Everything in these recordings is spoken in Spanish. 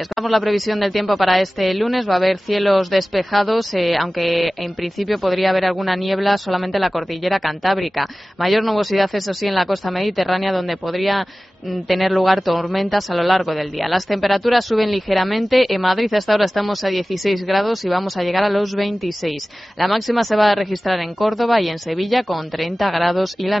Despamos la previsión del tiempo para este lunes. Va a haber cielos despejados, eh, aunque en principio podría haber alguna niebla solamente en la cordillera cantábrica. Mayor nubosidad, eso sí, en la costa mediterránea, donde podría mm, tener lugar tormentas a lo largo del día. Las temperaturas suben ligeramente. En Madrid hasta ahora estamos a 16 grados y vamos a llegar a los 26. La máxima se va a registrar en Córdoba y en Sevilla con 30 grados y la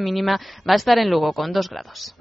mínima va a estar en Lugo con 2 grados.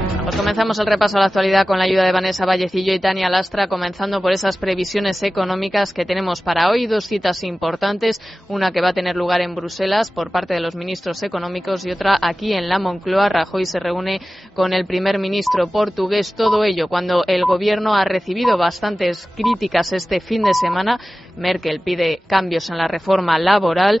Pues comenzamos el repaso a la actualidad con la ayuda de Vanessa Vallecillo y Tania Lastra, comenzando por esas previsiones económicas que tenemos para hoy. Dos citas importantes, una que va a tener lugar en Bruselas por parte de los ministros económicos y otra aquí en la Moncloa. Rajoy se reúne con el primer ministro portugués. Todo ello cuando el gobierno ha recibido bastantes críticas este fin de semana. Merkel pide cambios en la reforma laboral.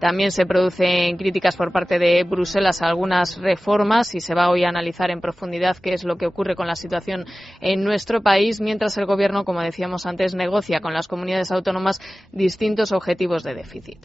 También se producen críticas por parte de Bruselas a algunas reformas y se va hoy a analizar en profundidad qué es lo que ocurre con la situación en nuestro país, mientras el Gobierno, como decíamos antes, negocia con las comunidades autónomas distintos objetivos de déficit.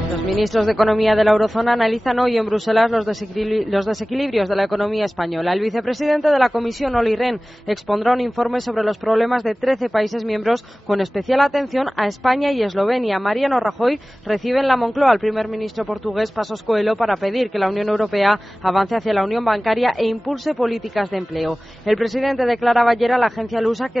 Los ministros de Economía de la Eurozona analizan hoy en Bruselas los, desequilibrios de la economía española. El vicepresidente de la Comisión, Oli Rehn, expondrá un informe sobre los problemas de 13 países miembros con especial atención a España y Eslovenia. Mariano Rajoy recibe en la Moncloa al primer ministro portugués Pasos Coelho para pedir que la Unión Europea avance hacia la unión bancaria e impulse políticas de empleo. El presidente declaraba ayer a la agencia Lusa que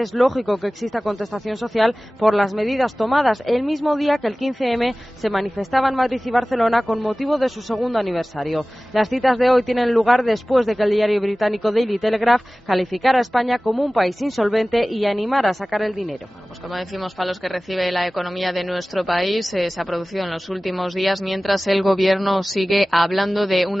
es lógico que exista contestación social por las medidas tomadas el mismo día que el 15M se manifestaban Madrid y Barcelona con motivo de su segundo aniversario. Las citas de hoy tienen lugar después de que el diario británico Daily Telegraph calificara a España como un país insolvente y animara a sacar el dinero. pues como decimos, palos que recibe la economía de nuestro país eh, se ha producido en los últimos días mientras el gobierno sigue hablando de un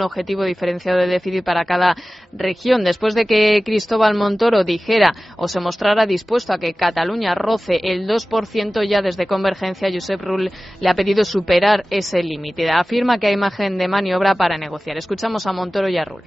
objetivo diferenciado de déficit para cada región. Después de que Cristóbal Montoro dijera o se mostrara dispuesto a que Cataluña roce el 2% ya desde Convergencia, Josep Rull le ha pedido superar ese límite. Afirma que hay margen de maniobra para negociar. Escuchamos a Montoro y a Rull.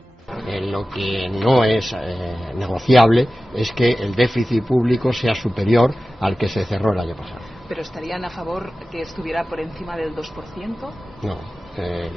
Eh, lo que no es eh, negociable es que el déficit público sea superior al que se cerró el año pasado. ¿Pero estarían a favor que estuviera por encima del 2%? No. Eh,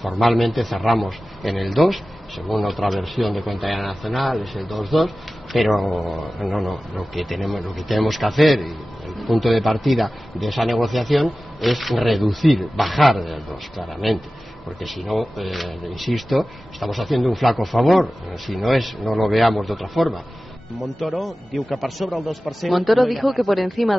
formalmente cerramos en el 2, según otra versión de cuenta nacional es el 2.2, pero no, no, lo que tenemos, lo que tenemos que hacer, el punto de partida de esa negociación es reducir, bajar del 2, claramente, porque si no, eh, insisto, estamos haciendo un flaco favor, si no es, no lo veamos de otra forma Montoro diu que sobre el 2%. Montoro dijo que por encima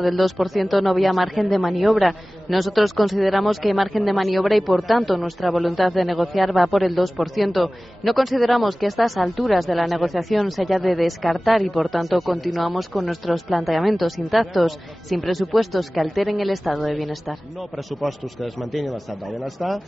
del 2% no había margen de maniobra. Nosotros consideramos que hay margen de maniobra y por tanto nuestra voluntad de negociar va por el 2%. No consideramos que a estas alturas de la negociación se haya de descartar y por tanto continuamos con nuestros planteamientos intactos, sin presupuestos que alteren el estado de bienestar. No presupuestos que desmantienen el estado de bienestar.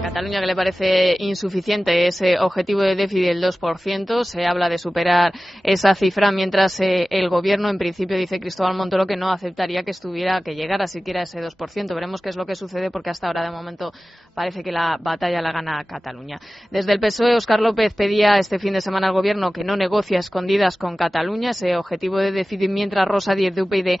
Cataluña que le parece insuficiente ese objetivo de déficit del 2%, se habla de superar esa cifra, mientras eh, el gobierno en principio dice Cristóbal Montoro que no aceptaría que estuviera, que llegara siquiera ese 2%. Veremos qué es lo que sucede porque hasta ahora de momento parece que la batalla la gana Cataluña. Desde el PSOE, Óscar López pedía este fin de semana al gobierno que no negocie a escondidas con Cataluña ese objetivo de déficit, mientras Rosa Díez de UPyD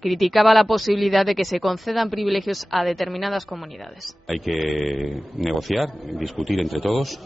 criticaba la posibilidad de que se concedan privilegios a determinadas comunidades. Hay que negociar, discutir entre todos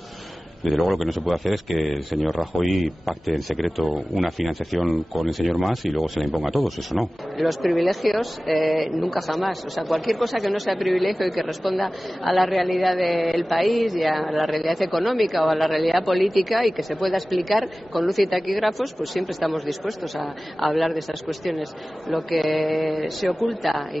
desde luego lo que no se puede hacer es que el señor Rajoy pacte en secreto una financiación con el señor Mas y luego se la imponga a todos, eso no. Los privilegios eh, nunca jamás, o sea, cualquier cosa que no sea privilegio y que responda a la realidad del país y a la realidad económica o a la realidad política y que se pueda explicar con luz y taquígrafos, pues siempre estamos dispuestos a, a hablar de esas cuestiones. Lo que se oculta y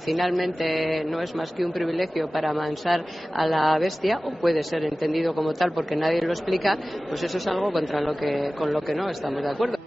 finalmente no es más que un privilegio para amansar a la bestia, o puede ser entendido como tal porque nadie lo explica, pues eso es algo contra lo que, con lo que no estamos de acuerdo.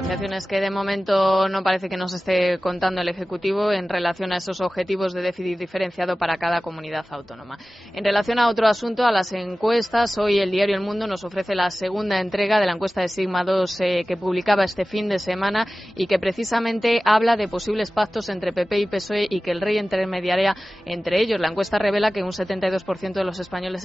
Negociaciones que de momento no parece que nos esté contando el Ejecutivo en relación a esos objetivos de déficit diferenciado para cada comunidad autónoma. En relación a otro asunto, a las encuestas, hoy el diario El Mundo nos ofrece la segunda entrega de la encuesta de Sigma 2 eh, que publicaba este fin de semana y que precisamente habla de posibles pactos entre PP y PSOE y que el rey intermediaría entre ellos. La encuesta revela que un 72% de los españoles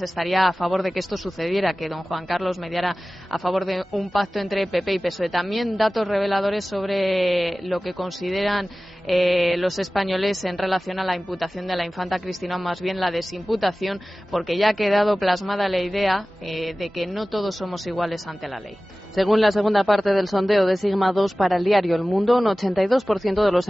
estaría a favor de que esto sucediera, que don Juan Carlos mediara a favor de un pacto entre PP y PSOE. También datos reveladores sobre lo que consideran eh, los españoles en relación a la imputación de la infanta Cristina, o más bien la desimputación, porque ya ha quedado plasmada la idea eh, de que no todos somos iguales ante la ley. Según la segunda parte del sondeo de Sigma 2 para el diario El Mundo, un 82% de los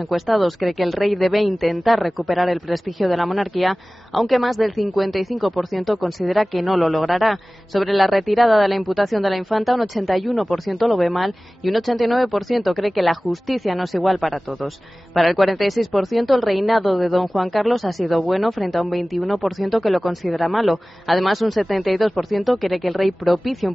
encuestados cree que el rey debe intentar recuperar el prestigio de la monarquía, aunque más del 55% considera que no lo logrará. Sobre la retirada de la imputación de la infanta, un 81% lo ve mal y un 89% cree que la justicia no es igual para todos. Para el 46%, el reinado de don Juan Carlos ha sido bueno frente a un 21% que lo considera malo. Además, un 72% cree que el rey propicie un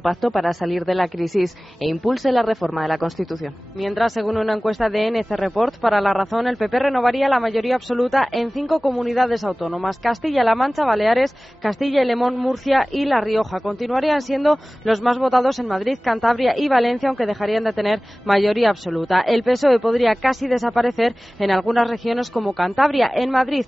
pacto para salir de la crisis e impulse la reforma de la Constitución. Mientras, según una encuesta de NC Report, para la razón, el PP renovaría la mayoría absoluta en cinco comunidades autónomas: Castilla-La Mancha, Baleares, Castilla y León, Murcia y La Rioja. Continuarían siendo los más votados en Madrid, Cantabria y Valencia, aunque dejarían de tener mayoría absoluta. El PSOE podría casi desaparecer en algunas regiones como Cantabria. En Madrid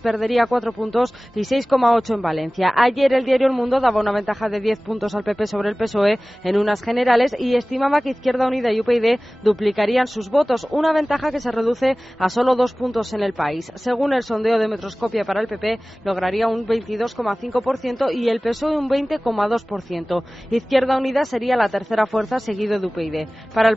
perdería cuatro puntos y 6,8 en Valencia. Ayer el diario El Mundo daba una ventaja de 10 puntos al PP sobre el PSOE en unas generales y estima que Izquierda Unida y UPyD duplicarían sus votos, una ventaja que se reduce a solo dos puntos en el país. Según el sondeo de Metroscopia para el PP, lograría un 22,5% y el PSOE un 20,2%. Izquierda Unida sería la tercera fuerza, seguido de UPyD. Para el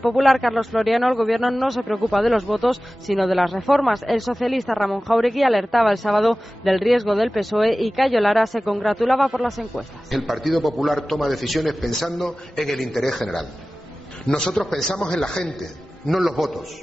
popular Carlos Floriano, el gobierno no se preocupa de los votos, sino de las reformas. El socialista Ramón Jauregui alertaba el sábado del riesgo del PSOE y Cayo Lara se congratulaba por las encuestas. El Partido Popular toma decisiones pensando en el interés general. Nosotros pensamos en la gente, no en los votos.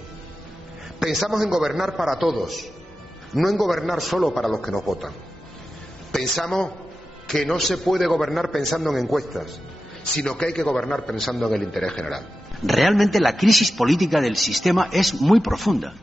Pensamos en gobernar para todos, no en gobernar solo para los que nos votan. Pensamos que no se puede gobernar pensando en encuestas, sino que hay que gobernar pensando en el interés general. Realmente la crisis política del sistema es muy profunda.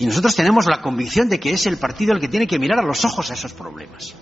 Y nosotros tenemos la convicción de que es el partido el que tiene que mirar a los ojos a esos problemas.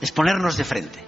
Es ponernos de frente.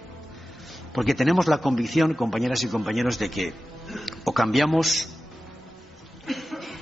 Porque tenemos la convicción, compañeras y compañeros, de que o cambiamos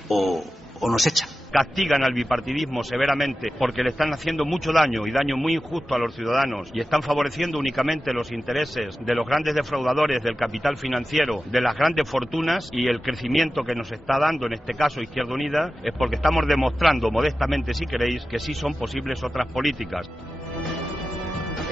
o, nos echan castigan al bipartidismo severamente porque le están haciendo mucho daño y daño muy injusto a los ciudadanos y están favoreciendo únicamente los intereses de los grandes defraudadores del capital financiero, de las grandes fortunas y el crecimiento que nos está dando en este caso Izquierda Unida es porque estamos demostrando modestamente, si queréis, que sí son posibles otras políticas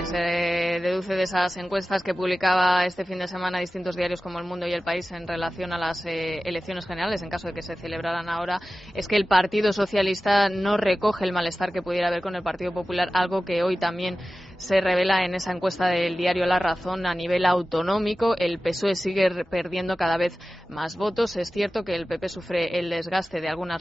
se deduce de esas encuestas que publicaba este fin de semana distintos diarios como El Mundo y El País en relación a las eh, elecciones generales, en caso de que se celebraran ahora, es que el Partido Socialista no recoge el malestar que pudiera haber con el Partido Popular, algo que hoy también se revela en esa encuesta del diario La Razón a nivel autonómico. El PSOE sigue perdiendo cada vez más votos. Es cierto que el PP sufre el desgaste de algunas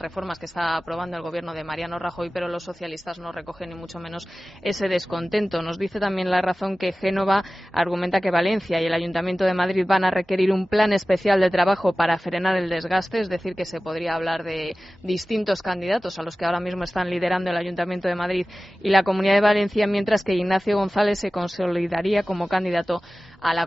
reformas que está aprobando el gobierno de Mariano Rajoy, pero los socialistas no recogen ni mucho menos ese descontento. Nos dice también La Razón que Génova argumenta que Valencia y el Ayuntamiento de Madrid van a requerir un plan especial de trabajo para frenar el desgaste, es decir, que se podría hablar de distintos candidatos a los que ahora mismo están liderando el Ayuntamiento de Madrid y la Comunidad de Valencia, mientras que Ignacio González se consolidaría como candidato a la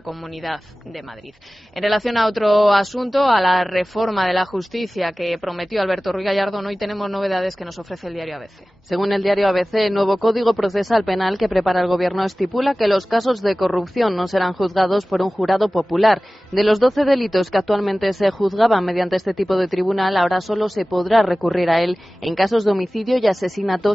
Comunidad de Madrid. En relación a otro asunto, a la reforma de la justicia que prometió Alberto Ruiz Gallardo, hoy tenemos novedades que nos ofrece el diario ABC. Según el diario ABC, el nuevo Código Procesal Penal que prepara el Gobierno estipula que los casos de corrupción no serán juzgados por un jurado popular. De los 12 delitos que actualmente se juzgaban mediante este tipo de tribunal, ahora solo se podrá recurrir a él en casos de homicidio y asesinato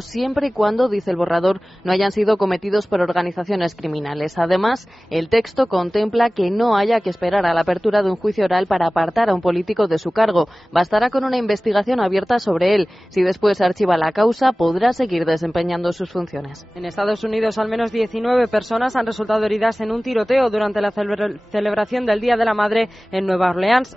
siempre y cuando, dice el borrador, no hayan sido cometidos por organizaciones criminales. Además, el texto contempla que no haya que esperar a la apertura de un juicio oral para apartar a un político de su cargo. Bastará con una investigación abierta sobre él. Si después archiva la causa, podrá seguir desempeñando sus funciones. En Estados Unidos, al menos 19 personas han resultado heridas en un tiroteo durante la celebración del Día de la Madre en Nueva Orleans.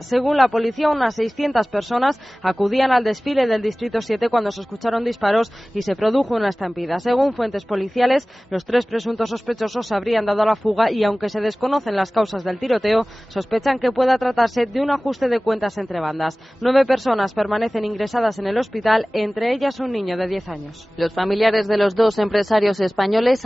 Según la policía, unas 600 personas acudían al desfile del Distrito 7 cuando se escucharon disparos y se produjo una estampida. Según fuentes policiales, los tres presuntos sospechosos habrían dado la fuga y aunque se desconocen las causas del tiroteo, sospechan que pueda tratarse de un ajuste de cuentas entre bandas. Nueve personas permanecen ingresadas en el hospital, entre ellas un niño de 10 años. Los familiares de los dos empresarios españoles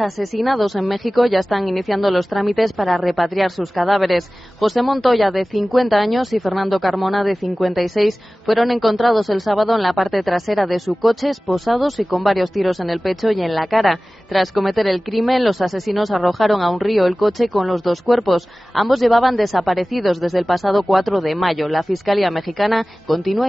asesinados en México ya están iniciando los trámites para repatriar sus cadáveres. José Montoya, de 50 años, y Fernando Carmona, de 56, fueron encontrados el sábado en la parte trasera de su coche, esposados y con varios tiros en el pecho y en la cara. Tras cometer el crimen, los asesinos arrojaron a un río el coche con los dos cuerpos. Ambos llevaban desaparecidos desde el pasado 4 de mayo. La Fiscalía mexicana continúa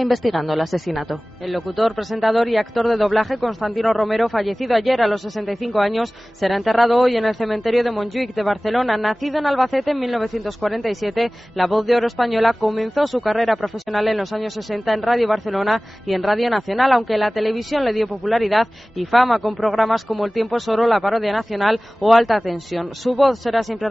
investigando el asesinato. El locutor, presentador y actor de doblaje Constantino Romero, fallecido ayer a los 65 años, será enterrado hoy en el cementerio de Montjuic de Barcelona. Nacido en Albacete en 1947, la voz de oro española comenzó su carrera profesional en los años 60 en Radio Barcelona y en Radio Nacional, aunque la televisión le dio popularidad y fama con programas como El tiempo es oro, La parodia nacional o Alta tensión. Su voz será siempre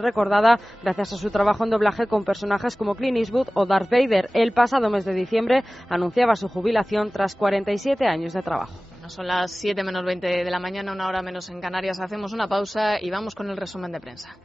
recordada gracias a su trabajo en doblaje con personajes como Clint Eastwood o Darth Vader. El pasado mes de diciembre anunciaba su jubilación tras 47 años de trabajo. Son las 7 menos 20 de la mañana, una hora menos en Canarias. Hacemos una pausa y vamos con el resumen de prensa.